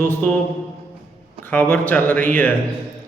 ਦੋਸਤੋ, ਖਬਰ ਚੱਲ ਰਹੀ ਹੈ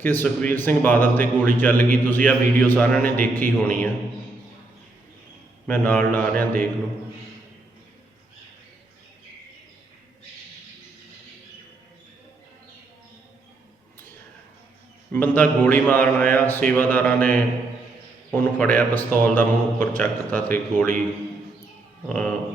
ਕਿ ਸੁਖਬੀਰ ਸਿੰਘ ਬਾਦਲ ਤੇ ਗੋਲੀ ਚੱਲ ਗਈ। ਤੁਸੀਂ ਆ ਵੀਡੀਓ ਸਾਰਿਆਂ ਨੇ ਦੇਖੀ ਹੋਣੀ ਹੈ। ਮੈਂ ਨਾਲ ਲਾ ਰਿਹਾ, ਦੇਖ ਲਓ। ਬੰਦਾ ਗੋਲੀ ਮਾਰਨ ਆਇਆ, ਸੇਵਾਦਾਰਾਂ ਨੇ ਉਹਨੂੰ ਫੜਿਆ, ਪਿਸਤੌਲ ਦਾ ਮੂੰਹ ਉੱਪਰ ਚੱਕਤਾ ਤੇ ਗੋਲੀ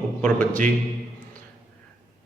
ਉੱਪਰ ਵੱਜੀ।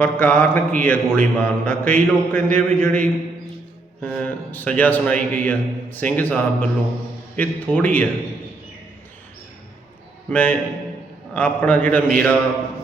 ਪਰ ਕਾਰਨ ਕੀ ਹੈ ਗੋਲੀ ਮਾਰਨ ਦਾ? ਕਈ ਲੋਕ ਕਹਿੰਦੇ ਆ ਵੀ ਜਿਹੜੀ ਸਜ਼ਾ ਸੁਣਾਈ ਗਈ ਹੈ ਸਿੰਘ ਸਾਹਿਬ ਵੱਲੋਂ, ਇਹ ਥੋੜੀ ਹੈ। ਮੈਂ ਆਪਣਾ ਜਿਹੜਾ ਮੇਰਾ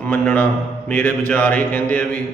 ਮੰਨਣਾ, ਮੇਰੇ ਵਿਚਾਰ ਇਹ ਕਹਿੰਦੇ ਆ ਵੀ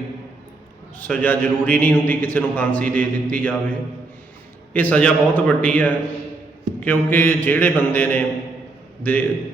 ਸਜ਼ਾ ਜ਼ਰੂਰੀ ਨਹੀਂ ਹੁੰਦੀ ਕਿਸੇ ਨੂੰ ਫਾਂਸੀ ਦੇ ਦਿੱਤੀ ਜਾਵੇ। ਇਹ ਸਜ਼ਾ ਬਹੁਤ ਵੱਡੀ ਹੈ, ਕਿਉਂਕਿ ਜਿਹੜੇ ਬੰਦੇ ਨੇ ਦੇ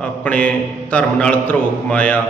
ਆਪਣੇ ਧਰਮ ਨਾਲ ਧਰੋਹ ਕਮਾਇਆ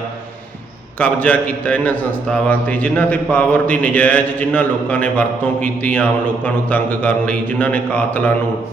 ਕਬਜ਼ਾ ਕੀਤਾ ਇਹਨਾਂ ਸੰਸਥਾਵਾਂ ਤੇ, ਜਿਨ੍ਹਾਂ ਤੇ ਪਾਵਰ ਦੀ ਨਜਾਇਜ਼ ਜਿਨ੍ਹਾਂ ਲੋਕਾਂ ਨੇ ਵਰਤੋਂ ਕੀਤੀ, ਆਮ ਲੋਕਾਂ ਨੂੰ ਤੰਗ ਕਰਨ ਲਈ, ਜਿਨ੍ਹਾਂ ਨੇ ਕਾਤਲਾਂ ਨੂੰ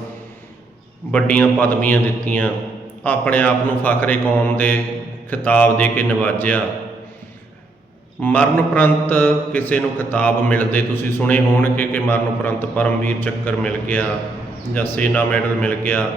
ਵੱਡੀਆਂ ਪਦਵੀਆਂ ਦਿੱਤੀਆਂ, ਆਪਣੇ ਆਪ ਨੂੰ ਫਖਰੇ ਕੌਮ ਦੇ ਖਿਤਾਬ ਦੇ ਕੇ ਨਿਵਾਜਿਆ। ਮਰਨ ਉਪਰੰਤ ਕਿਸੇ ਨੂੰ ਖਿਤਾਬ ਮਿਲਦੇ ਤੁਸੀਂ ਸੁਣੇ ਹੋਣਗੇ ਕਿ ਮਰਨ ਉਪਰੰਤ ਪਰਮਵੀਰ ਚੱਕਰ ਮਿਲ ਗਿਆ ਜਾਂ ਸੇਨਾ ਮੈਡਲ ਮਿਲ ਗਿਆ।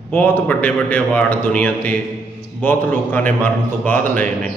ਬਹੁਤ ਵੱਡੇ ਵੱਡੇ ਅਵਾਰਡ ਦੁਨੀਆ ਤੇ, ਬਹੁਤ ਲੋਕਾਂ ਨੇ ਮਰਨ ਤੋਂ ਬਾਅਦ ਲਏ ਨੇ।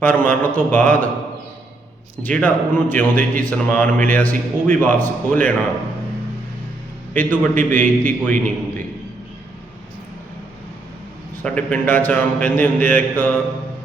ਪਰ ਮਰਨ ਤੋਂ ਬਾਅਦ ਜਿਹੜਾ ਉਹਨੂੰ ਜਿਉਂਦੇ ਜੀ ਸਨਮਾਨ ਮਿਲਿਆ ਸੀ, ਉਹ ਵੀ ਵਾਪਸ ਖੋ ਲੈਣਾ ਇਦੋਂ ਵੱਡੀ ਬੇਇੱਜ਼ਤੀ ਕੋਈ ਨਹੀਂ ਹੁੰਦੀ। ਸਾਡੇ ਪਿੰਡਾਂ 'ਚ ਆਮ ਕਹਿੰਦੇ ਹੁੰਦੇ ਆ, ਇੱਕ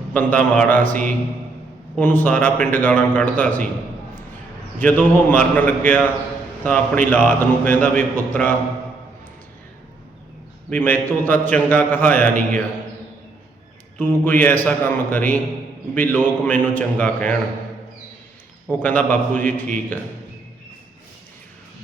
ਬੰਦਾ ਮਾੜਾ ਸੀ, ਉਹਨੂੰ ਸਾਰਾ ਪਿੰਡ ਗਾਲਾਂ ਕੱਢਦਾ ਸੀ। ਜਦੋਂ ਉਹ ਮਰਨ ਲੱਗਿਆ, ਤਾਂ ਆਪਣੀ ਲਾਦ ਨੂੰ ਕਹਿੰਦਾ ਵੀ ਪੁੱਤਰਾ, ਵੀ ਮੈਥੋਂ ਤਾਂ ਚੰਗਾ ਕਹਾਇਆ ਨਹੀਂ ਗਿਆ। ਤੂੰ ਕੋਈ ਐਸਾ ਕੰਮ ਕਰੀ ਵੀ ਲੋਕ ਮੈਨੂੰ ਚੰਗਾ ਕਹਿਣ। ਉਹ ਕਹਿੰਦਾ, ਬਾਪੂ ਜੀ, ਠੀਕ ਹੈ।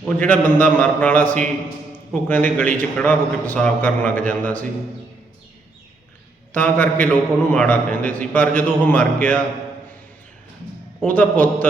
ਉਹ ਜਿਹੜਾ ਬੰਦਾ ਮਰਨ ਵਾਲਾ ਸੀ, ਉਹ ਕਹਿੰਦੇ ਗਲੀ 'ਚ ਖੜਾ ਹੋ ਕੇ ਪਿਸ਼ਾਬ ਕਰਨ ਲੱਗ ਜਾਂਦਾ ਸੀ। ਤਾਂ ਕਰਕੇ ਲੋਕ ਉਹਨੂੰ ਮਾੜਾ ਕਹਿੰਦੇ ਸੀ। ਪਰ ਜਦੋਂ ਉਹ ਮਰ ਗਿਆ, ਉਹਦਾ ਪੁੱਤ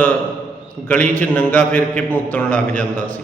ਗਲੀ 'ਚ ਨੰਗਾ ਫਿਰ ਕੇ ਭੂਤਣ ਲੱਗ ਜਾਂਦਾ ਸੀ।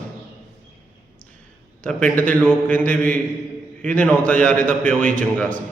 ਤਾਂ ਪਿੰਡ ਦੇ ਲੋਕ ਕਹਿੰਦੇ ਵੀ, ਇਹਦੇ ਨਾਲ ਤਾਂ ਯਾਰ ਇਹਦਾ ਪਿਓ ਹੀ ਚੰਗਾ ਸੀ।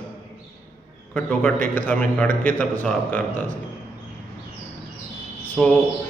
ਘੱਟੋ ਘੱਟ ਇੱਕ ਥਾਵੇਂ ਖੜ ਕੇ ਤਾਂ ਪਿਸ਼ਾਬ ਕਰਦਾ ਸੀ। ਸੋ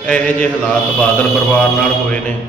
ਇਹੋ ਜਿਹੇ ਹਾਲਾਤ ਬਾਦਲ ਪਰਿਵਾਰ ਨਾਲ ਹੋਏ ਨੇ।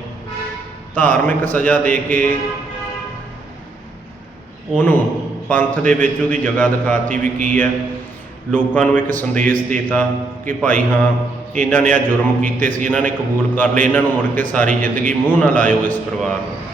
ਧਾਰਮਿਕ ਸਜ਼ਾ ਦੇ ਕੇ ਉਹਨੂੰ ਪੰਥ ਦੇ ਵਿੱਚ ਉਹਦੀ ਜਗ੍ਹਾ ਦਿਖਾਤੀ ਵੀ ਕੀ ਹੈ। ਲੋਕਾਂ ਨੂੰ ਇੱਕ ਸੰਦੇਸ਼ ਦੇਤਾ ਕਿ ਭਾਈ ਹਾਂ, ਇਹਨਾਂ ਨੇ ਆ ਜੁਰਮ ਕੀਤੇ ਸੀ, ਇਹਨਾਂ ਨੇ ਕਬੂਲ ਕਰ ਲਏ, ਇਹਨਾਂ ਨੂੰ ਮੁੜ ਕੇ ਸਾਰੀ ਜ਼ਿੰਦਗੀ ਮੂੰਹ ਨਾ ਲਾਇਓ ਇਸ ਪਰਿਵਾਰ ਨੂੰ।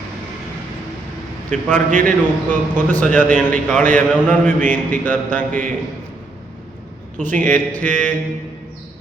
ਤੇ ਪਰ ਜਿਹੜੇ ਲੋਕ ਖੁਦ ਸਜ਼ਾ ਦੇਣ ਲਈ ਕਾਹਲੇ ਆ, ਮੈਂ ਉਹਨਾਂ ਨੂੰ ਵੀ ਬੇਨਤੀ ਕਰਦਾ ਕਿ ਤੁਸੀਂ ਇੱਥੇ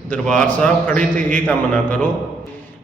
ਦਰਬਾਰ ਸਾਹਿਬ ਖੜੇ ਤੇ ਇਹ ਕੰਮ ਨਾ ਕਰੋ।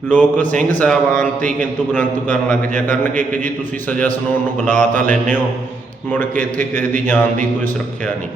ਲੋਕ ਸਿੰਘ ਸਾਹਿਬਾਨ ਤੇ ਕਿੰਤੂ ਪਰੰਤੂ ਕਰਨ ਲੱਗ ਜਾਇਆ ਕਰਨਗੇ ਕਿ ਜੀ ਤੁਸੀਂ ਸਜ਼ਾ ਸੁਣਾਉਣ ਨੂੰ ਬੁਲਾ ਤਾਂ ਲੈਂਦੇ ਹੋ, ਮੁੜ ਕੇ ਇੱਥੇ ਕਿਸੇ ਦੀ ਜਾਨ ਦੀ ਕੋਈ ਸੁਰੱਖਿਆ ਨਹੀਂ।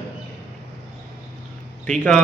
ਠੀਕ ਆ,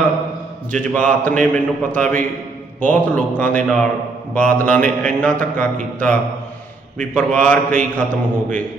ਜਜ਼ਬਾਤ ਨੇ ਮੈਨੂੰ ਪਤਾ ਵੀ ਬਹੁਤ ਲੋਕਾਂ ਦੇ ਨਾਲ ਬਾਦਲਾਂ ਨੇ ਇੰਨਾ ਧੱਕਾ ਕੀਤਾ ਵੀ ਪਰਿਵਾਰ ਕਈ ਖਤਮ ਹੋ ਗਏ।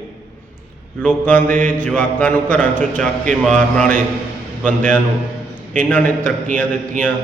ਲੋਕਾਂ ਦੇ ਜਵਾਕਾਂ ਨੂੰ ਘਰਾਂ ਚੋਂ ਚੱਕ ਕੇ ਮਾਰਨ ਵਾਲੇ ਬੰਦਿਆਂ ਨੂੰ ਇਹਨਾਂ ਨੇ ਤਰੱਕੀਆਂ ਦਿੱਤੀਆਂ,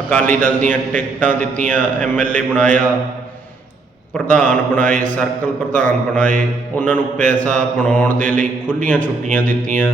ਅਕਾਲੀ ਦਲ ਦੀਆਂ ਟਿਕਟਾਂ ਦਿੱਤੀਆਂ ਐਮਐਲਏ ਬਣਾਇਆ, ਪ੍ਰਧਾਨ ਬਣਾਏ, ਸਰਕਲ ਪ੍ਰਧਾਨ ਬਣਾਏ, ਉਹਨਾਂ ਨੂੰ ਪੈਸਾ ਬਣਾਉਣ ਦੇ ਲਈ ਖੁੱਲੀਆਂ ਛੁੱਟੀਆਂ ਦਿੱਤੀਆਂ।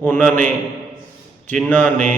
ਉਹਨਾਂ ਨੇ, ਜਿਨ੍ਹਾਂ ਨੇ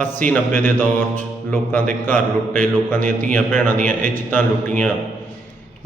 80 90 ਦੇ ਦੌਰ 'ਚ ਲੋਕਾਂ ਦੇ ਘਰ ਲੁੱਟੇ, ਲੋਕਾਂ ਦੀਆਂ ਧੀਆਂ ਭੈਣਾਂ ਦੀਆਂ ਇੱਜ਼ਤਾਂ ਲੁੱਟੀਆਂ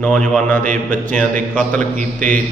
ਨੌਜਵਾਨਾਂ ਦੇ ਬੱਚਿਆਂ ਦੇ ਕਤਲ ਕੀਤੇ,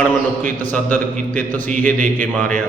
ਅਣਮਨੁੱਖੀ ਤਸੱਦਦ ਕੀਤੇ, ਤਸੀਹੇ ਦੇ ਕੇ ਮਾਰਿਆ।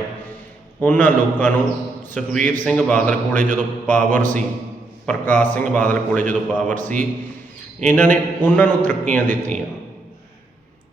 ਉਹਨਾਂ ਲੋਕਾਂ ਨੂੰ ਸੁਖਵੀਰ ਸਿੰਘ ਬਾਦਲ ਕੋਲੇ ਜਦੋਂ ਪਾਵਰ ਸੀ, ਪ੍ਰਕਾਸ਼ ਸਿੰਘ ਬਾਦਲ ਕੋਲੇ ਜਦੋਂ ਪਾਵਰ ਸੀ, ਇਹਨਾਂ ਨੇ ਉਹਨਾਂ ਨੂੰ ਤਰੱਕੀਆਂ ਦਿੱਤੀਆਂ।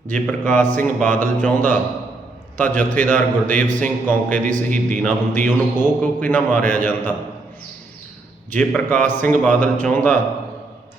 ਜੇ ਪ੍ਰਕਾਸ਼ ਸਿੰਘ ਬਾਦਲ ਚਾਹੁੰਦਾ ਤਾਂ ਜਥੇਦਾਰ ਗੁਰਦੇਵ ਸਿੰਘ ਕੌਂਕੇ ਦੀ ਸ਼ਹੀਦੀ ਨਾ ਹੁੰਦੀ, ਉਹਨੂੰ ਕੋਹ ਕੋਹ ਕੇ ਨਾ ਮਾਰਿਆ ਜਾਂਦਾ। ਜੇ ਪ੍ਰਕਾਸ਼ ਸਿੰਘ ਬਾਦਲ ਚਾਹੁੰਦਾ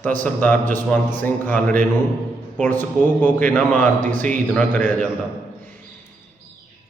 ਤਾਂ ਸਰਦਾਰ ਜਸਵੰਤ ਸਿੰਘ ਖਾਲੜੇ ਨੂੰ ਪੁਲਿਸ ਕੋਹ ਕੋਹ ਕੇ ਨਾ ਮਾਰਦੀ, ਸ਼ਹੀਦ ਨਾ ਕਰਿਆ ਜਾਂਦਾ।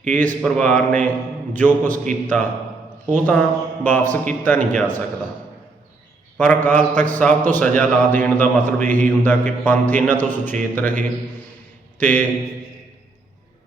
ਇਸ ਪਰਿਵਾਰ ਨੇ ਜੋ ਕੁਝ ਕੀਤਾ, ਉਹ ਤਾਂ ਵਾਪਸ ਕੀਤਾ ਨਹੀਂ ਜਾ ਸਕਦਾ। ਪਰ ਅਕਾਲ ਤਖਤ ਸਾਹਿਬ ਤੋਂ ਸਜ਼ਾ ਲਾ ਦੇਣ ਦਾ ਮਤਲਬ ਇਹੀ ਹੁੰਦਾ ਕਿ ਪੰਥ ਇਹਨਾਂ ਤੋਂ ਸੁਚੇਤ ਰਹੇ ਤੇ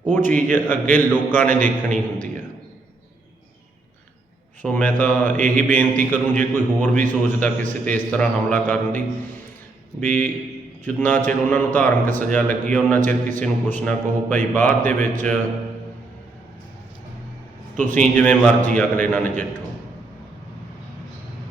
ਉਹ ਚੀਜ਼ ਅੱਗੇ ਲੋਕਾਂ ਨੇ ਦੇਖਣੀ ਹੁੰਦੀ ਹੈ। ਸੋ ਮੈਂ ਤਾਂ ਇਹੀ ਬੇਨਤੀ ਕਰੂੰ, ਜੇ ਕੋਈ ਹੋਰ ਵੀ ਸੋਚਦਾ ਕਿਸੇ ਤੇ ਇਸ ਤਰ੍ਹਾਂ ਹਮਲਾ ਕਰਨ ਦੀ, ਵੀ ਜਿੰਨਾ ਚਿਰ ਉਹਨਾਂ ਨੂੰ ਧਾਰਮਿਕ ਸਜ਼ਾ ਲੱਗੀ ਹੈ ਉਹਨਾਂ ਚਿਰ ਕਿਸੇ ਨੂੰ ਕੁਛ ਨਾ ਕਹੋ, ਭਾਈ ਬਾਅਦ ਦੇ ਵਿੱਚ ਤੁਸੀਂ ਜਿਵੇਂ ਮਰਜ਼ੀ ਅਗਲੇ ਨਾਲ ਨਜਿੱਠੋ।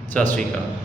ਸਤਿ ਸ਼੍ਰੀ ਅਕਾਲ।